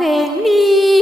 เพลงนี้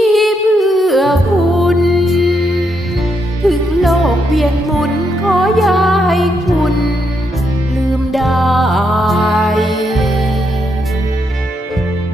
เพื่อคุณ ถึงโลกเปลี่ยนหมุนขออย่าให้คุณ ลืมได้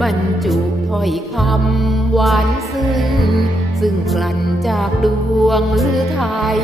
บรรจุถ้อยคำหวานซึ้ง ซึ่งกลั่นจากดวงหรือไทย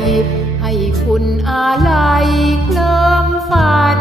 ให้คุณอาลัยเคลิมฝัน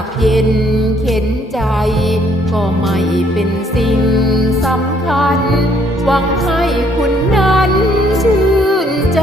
ากเย็นเข็นใจ ก็ไม่เป็นสิ่งสำคัญ หวังให้คุณนั้นชื่นใจ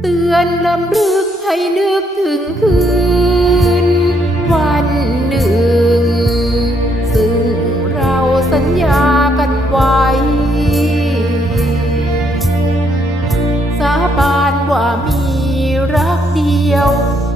เตือนลำลึกให้นึกถึงคืน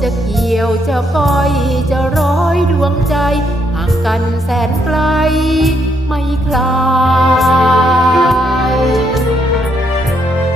จะเกี่ยวจะก้อยจะร้อยดวงใจห่างกันแสนไกลไม่คลาย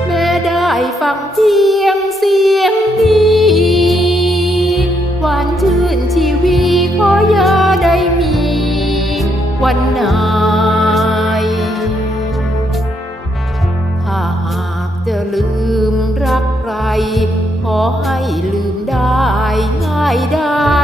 แม้ได้ฟังเพียงเสียงนี้หวานชื่นชีวีขออย่าได้มี วันไหนถ้าหากจะลืมรักใคร ขอให้ลืมได้ง่ายได้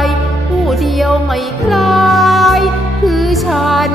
ผู้เดียวไม่คลายคือฉัน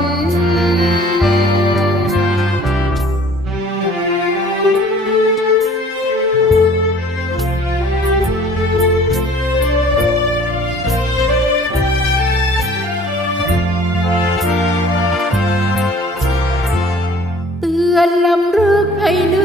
เตือนลำลึกให้นึ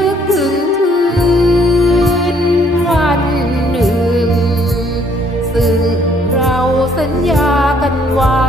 ไว้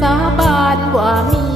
สาบานว่ามี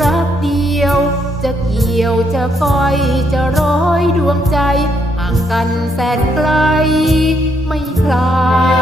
รักเดียว จะเกี่ยวจะก้อยจะร้อยดวงใจ ห่างกันแสนไกล ไม่คลาย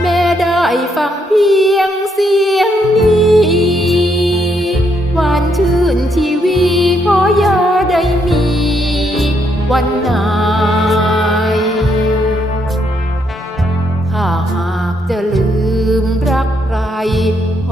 แม้ได้ฟังเพียงเสียงนี้หวานชื่นชีวีขออย่าได้มี วันไหน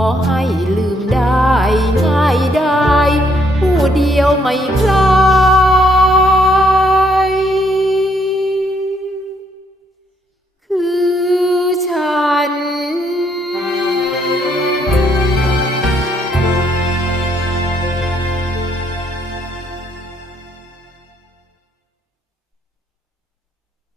อให้ลืมได้ง่ายได้ ผู้เดียวไม่คลา